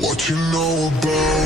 What you know about